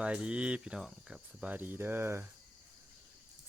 บายดีพี่น้องครับสบายดีเด้อ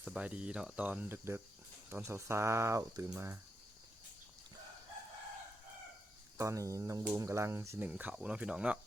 สบายดีเนาะตอนดึกๆ ตอนเช้าๆตื่นมา ตอนนี้น้องบูมกำลังสิหนึ่งเขาเนาะพี่น้องเนาะ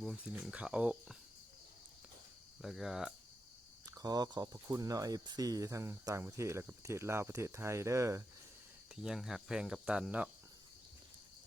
บูมสิหนึ่งเขาแล้วก็ขอขอบพระคุณเนาะเอฟซีทั้งต่างประเทศแล้วก็ประเทศลาวประเทศไทยเด้อที่ยังหักแพงกับตันเนาะ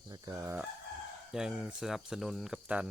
แล้วก็ยังสนับสนุนกับตัน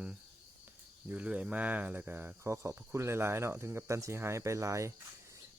อยู่เรื่อยมาแล้วก็ขอขอบพระคุณหลายๆเนาะถึงกับตันสีหายไปหลาย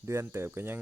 เดือนเติบก็ยัง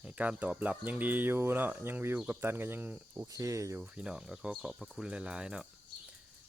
ให้การตอบรับยังดีอยู่เนาะยังวิวกับตันก็ยังโอเคอยู่พี่น้องก็ขอขอบพระคุณหลายๆเนาะ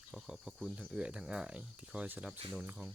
ขอขอบพระคุณทั้งเอื้อยทั้งอ้ายที่คอยสนับสนุนของ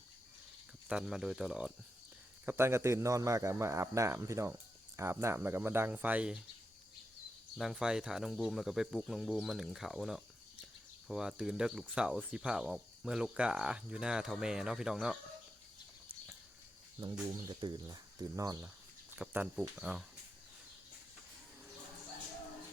กัปตันมาโดยตลอดกัปตันก็ตื่นนอนมากอะมาอาบน้ำพี่น้องอาบน้ำแล้วก็มาดังไฟดังไฟถาน้องบูมแล้วก็ไปปลุกน้องบูมมาหนึ่งเขาเนาะ เพราะว่าตื่นเด็กลูกสาวสีผ้าออกเมื่อลูกกะอยู่หน้าเท่าแม่เนาะพี่น้องเนาะน้องบูมันก็ตื่นละตื่นนอนละกับตันปลุกเอา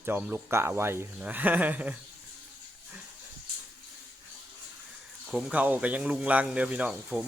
จอมลูกกะไวนะผมเขาก็ยังลุงลังเด้อพี่น้องผม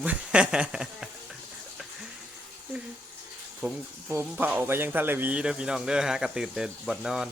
ผมผมเผาก็ยังทะเลวีเด้อพี่น้องเด้อฮะกระตื่นแต่บดนอน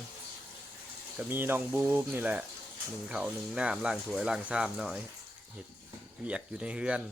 ก็มีน้องบูมนี่แหละ หนึ่งเขาหนึ่งน้ำล่างสวยล่างซ้ำเนาะเห็ดเวียกอยู่ในเฮือน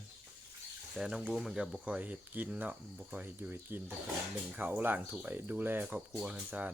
แต่น้องบูมมันก็บ่ค่อยเห็ดกินเนาะบ่ค่อยเห็ดอยู่เห็ดกินแต่หนึ่งเขาล่างถวยดูแลครอบครัวเฮือนซาน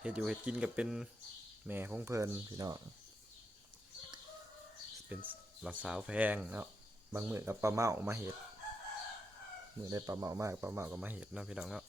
เห็ดอยู่เห็ดกินก็เป็นแม่ของเพลินพี่น้องเป็นหลักสาวแพงเนาะบางมือกับปลาเมามาเห็ดมือได้ปลาเมามากปลาเมาก็มาเห็ดเนาะพี่น้องเนาะ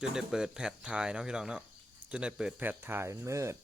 จนได้เปิดแพทถ่ายเนาะพี่น้องเนาะจนได้เปิดแพทถ่ายมันมืด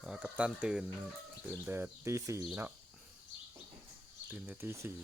เอ่อกัปตันตื่นตื่นแต่ตีสี่เนาะตื่นแต่ตีสี่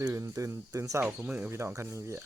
ตื่นตื่นตื่นเศร้าคือมือพี่น้องคันมีเวีย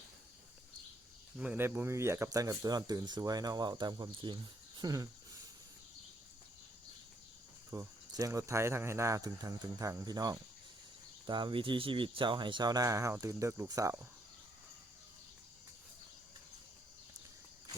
มือได้บุมีเวียกัปตันกับตัวนอนตื่นสวยเนาะว่าตามความจริงเสียงรถไถทางให้หน้าถึงทางถึงทางพี่น้อง ตามวิธีชีวิตชาวไห้ชาวหน้าเฮาตื่นเด็กลูกสาว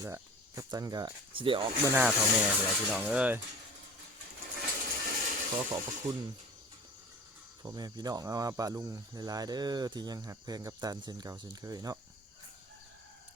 และกัปตันก็สิได้ออกเมื่อหน้าเท่าแม่เลยพี่น้องเอ้ยขอขอบพระคุณพ่อแม่พี่น้องเอามาปะลุงหลายๆเด้อที่ยังหักแพงกัปตันเช่นเก่าเช่นเคยเนาะ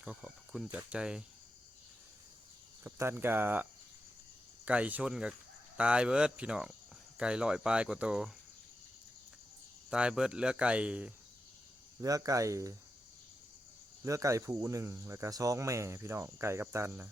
ขอขอบพระคุณจากใจ กัปตันกับไก่ชนกับตายเบิร์ดพี่น้องไก่ลอยปลายกว่าโต ตายเบิร์ดเลือไก่เลือไก่ เลือกไก่ผูหนึ่งแล้วก็ซองแม่พี่น้องไก่กัปตันนะ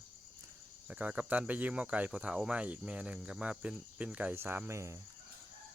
แล้วก็กัปตันไปยืมเอาไก่พอเถามาอีกแม่หนึ่งก็มาเป็นเป็นไก่สามแม่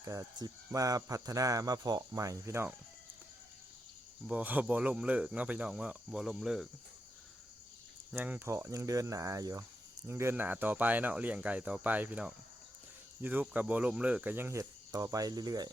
ก็จิบมาพัฒนามาเพาะใหม่พี่น้องบอบอลมเลิกเนาะพี่น้องว่าบอลมเลิก ยังเพาะยังเดินหนาอยู่ยังเดินหนาต่อไปเนาะเลี้ยงไก่ต่อไปพี่น้อง YouTube กับบอลมเลิกก็ยังเห็ดต่อไปเรื่อย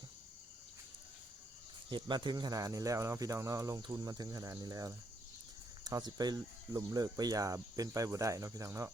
ๆเห็ดมาถึงขนาดนี้แล้วเนาะพี่น้องเนาะลงทุนมาถึงขนาดนี้แล้วนะ เขาสิไปหลุมเลิกไปยาเป็นไปบ่ได้เนาะพี่น้องเนาะ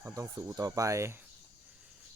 เราต้องสู้ต่อไป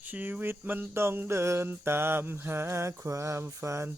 ชีวิตมันต้องเดินตามหาความฝัน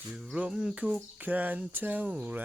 จะร่มคุกคานเท่าไหร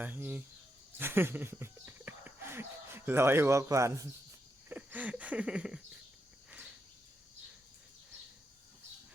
ลอยหัวควัน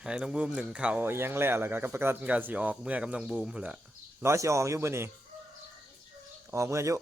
ให้น้องบูมหนึ่งเขายังแล้วแล้วก็กับประกันการสิออกเมื่อกับน้องบูมพุ่นละร้อยสิออกอยู่บ่นี่ ออกเมื่ออายุ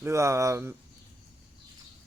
หรือว่า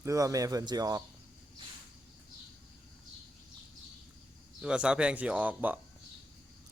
หรือว่าแม่เพิ่นสิออกหรือสาวแพงสิออกบ่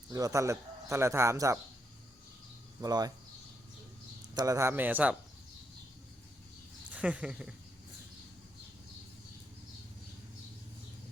หรือท่านละท่านละถามสับมาลอยท่านละถามแม่สับ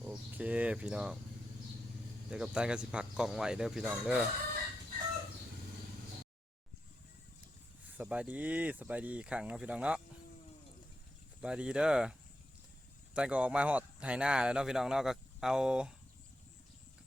โอเคพี่น้องเดี๋ยวกับตันก็สิพักกล่องไว้เด้อพี่น้องเด้อ บายดีสบายดีขังเนาะพี่น้องเนาะสบายดีเด้อตันก็ออกมาหอดไถหน้าแล้วเนาะพี่น้องเนาะก็เอา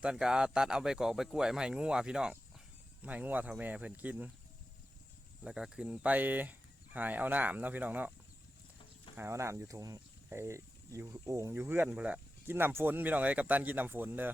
ตันก็ตัดเอาไปกอกไปกล้วยมาให้งัวพี่น้องมาให้งัวเท่าแม่เพิ่นกิน แล้วก็ขึ้นไปหายเอาน้ำเนาะพี่น้องเนาะหายเอาน้ำอยู่ทงไออยู่โอ่งอยู่เพื่อนพุ่นแหละกินน้ำฝนพี่น้องเอ้กับตันกินน้ำฝนเด้อ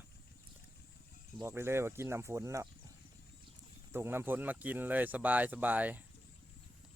บอกเลยเลยว่ากินน้ำฝนเนาะตรงน้ำพ้นมากินเลยสบายสบาย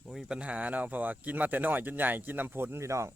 บ่มีปัญหาเนาะเพราะว่ากินมาแต่น้อยจนใหญ่กินน้ำพ้นพี่น้อง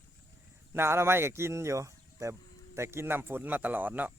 หน้าละไม่ก็กินอยู่ แต่แต่กินน้ำฝนมาตลอดเนาะ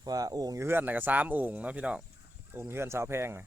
เพราะว่าโอ่งอยู่เฮือนน่ะก็สามโอ่งเนาะพี่น้องโอ่งอยู่อนสาวแพงนะ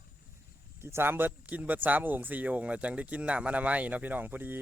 กินสามเบิดกินเบิดสามโอ่งสี่โอ่งแล้วจังได้กินน้ำอนามัยเนาะพี่น้องพอดี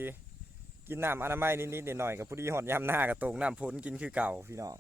กินน้ำอนามัยนิดๆหน่อยๆกับพอดีหอดยำหน้ากับตรงน้ำพ้นกินคือเก่าพี่น้อง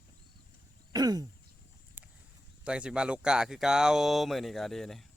ตังสิมาลูกกาคือเก่าเมื่อนี่กาเดีเนี่ไ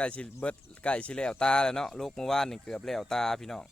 ก่สิเบิดไก่สิแล้วตาแล้วเนาะลูกเมื่อวานนี่เกือบแล้วตาพี่น้อง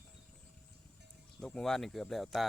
ลูกเมื่อวานนี่เกือบแล้วตา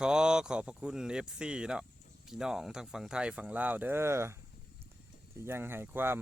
ขอขอบพระคุณ FC เนาะพี่น้องทั้งฝั่งไทยฝั่งลาวเด้อที่ยังให้ความ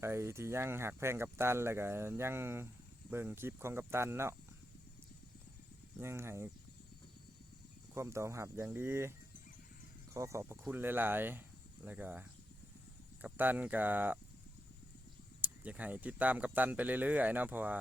ไอ้ที่ยังหักแพงกับตันแล้วก็ยังเบิ่งคลิปของกับตันเนาะยังให้ความตอบรับอย่างดี อขอบพระคุณหลาย ๆ แล้วก็กับตันก็อยากให้ติดตามกับตันไปเรื่อยๆเนาะเพราะว่า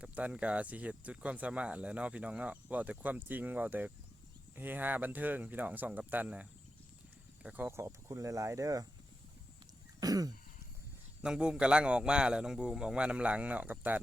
กัปตันกาสิเหตุจุดความสามารถแล้วเนาะพี่น้องเนาะว่าแต่ความจริงว่าแต่เฮฮาบันเทิงพี่น้องสองกัปตันนะก็ขอขอบพระคุณหลาย ๆ เด้อน้องบูมกำลังออกมาแล้วน้องบูมออกมาน้ำหลังเนาะกัปตัน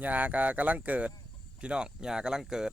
หญ้ากกำลังเกิดพี่น้องหญ้ากำลังเกิด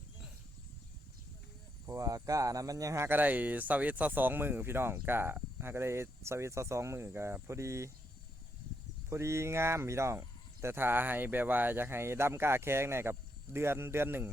เพราะว่าก้านะมันยังหาก็ได้สวิตซะสองมือพี่น้องก้าหาก็ได้สวิตซะสองมือก็พอดีพอดีงามพี่น้อง แต่ถ้าให้แบบว่าอยากให้ดำกล้าแข้งเนี่ยกับเดือนเดือนหนึ่ง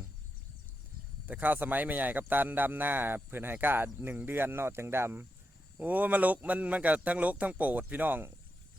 แต่ข้าวสมัยไม่ใหญ่กับตันดำหน้าเพื่อนให้กล้าหนึ่งเดือนเนาะจังดำโอ้มันลุกมันมันก็ทั้งลุกทั้งโปรดพี่น้อง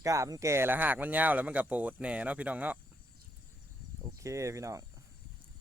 กล้ามันแก่แล้วหากมันยาวแล้วมันก็โปรดแหน่เนาะพี่น้องเนาะโอเคพี่น้อง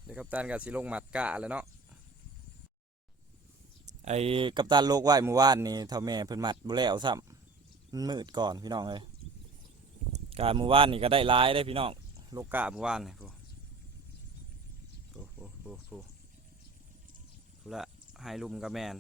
เดี๋ยวกัปตันกับสิลงหมัดกล้าแล้วเนาะ ไอ้กัปตันโลกไหวเมื่อวานนี่เท่าแม่เพิ่นหมัดบ่แล้วซ้ำมันมืดก่อนพี่น้องเลยการหมู่บ้านนี่ก็ได้ร้ายได้พี่น้องโลกกาหมู่บ้านนี่พูพูพูพูพูพูละให้ลุมกับแมน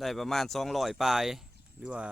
ได้ประมาณสองร้อยปลายหรือว่า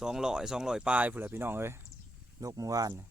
สองร้อยสองร้อยปลายพูดละพี่น้องเอ้ยนกหมู่บ้านนี่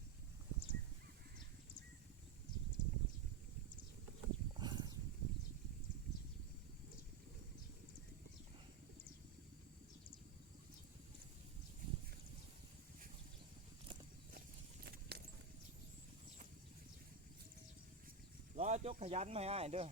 จกขยันมาให้อ้ายเด้อ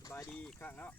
สบายดีข้างเนาะ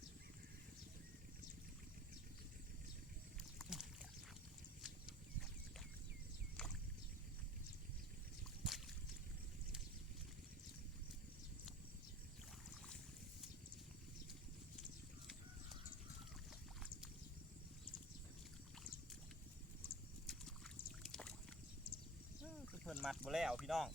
เพิ่ นมัดบ่แล้วพี่น้อง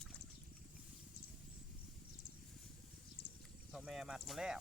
พ่อแม่มัดบ่แล้ว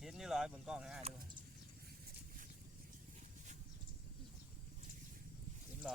เห็นนี่ร้อยบิ่งกล้องให้อ้ายดูเห็นบ่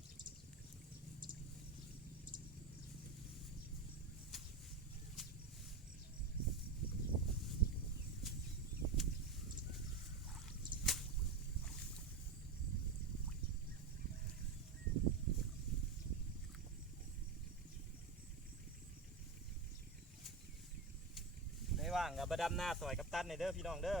ไม่ ว่างกับบดำหน้าซอยกับตันในเด้อพี่น้องเด้อ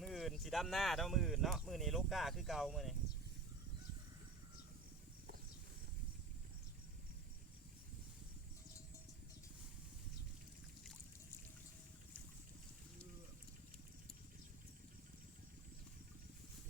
มืออื่นสีดำหน้าเนาะมืออื่นเนาะมือนี้โลกาคือเก่ามือนี้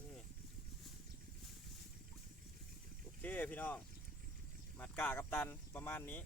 นี่โอเคพี่น้อง มัดกากับตันประมาณนี้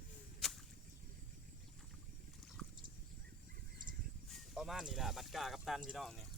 ประมาณนี้แหละบัตรกากับตันพี่น้องเนี่ย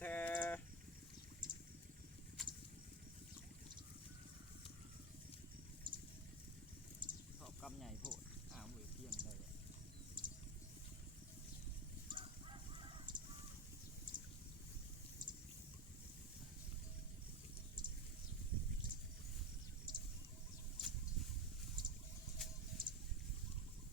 thế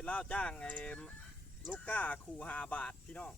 ศลาวจ้างไอ้ลูกก้าคู่หาบาทพี่น้อง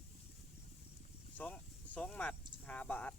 สองสองหมัดหาบาท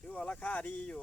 ถือว่าราคาดีอยู่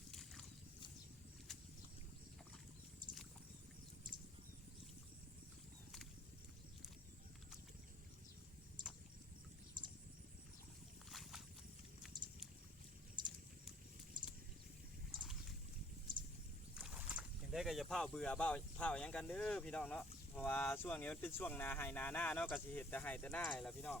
ได้ก็อย่าเผาเบื่อเบ้าเผายังกันเด้อพี่น้องเนาะเพราะว่าช่วงนี้มันเป็นช่วงนาไฮนาหน้าเนาะก็สิเห็ดแต่ไฮแต่หน้าแหละพี่น้อง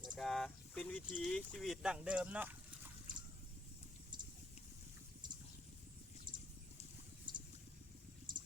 แล้วก็เป็นวิถีชีวิตดั้งเดิมเนาะ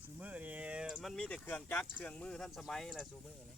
สูมือนี่มันมีแต่เครื่องจักรเครื่องมือท่านสมัยแหละสูมือนี่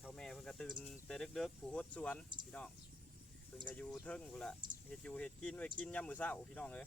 เท่าแม่เพิ่นก็ ตื่นแต่เด็กๆผู้โฮดสวนพี่น้องเพิ่นก็อยู่เทิงพุ่นละเฮ็ดอยู่เฮ็ดกินไว้กินยามมื้อเช้าพี่น้องเอ้ย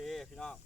เคพี่น้อง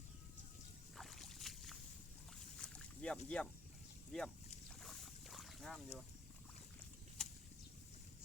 เยี่ยมเยี่ยมเยี่ยมงามอยู่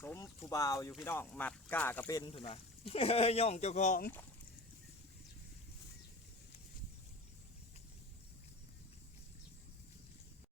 สมผู้บ่าวอยู่พี่น้องหมัดกล้ากระเป็นถูกไหมย่องเจ้าของ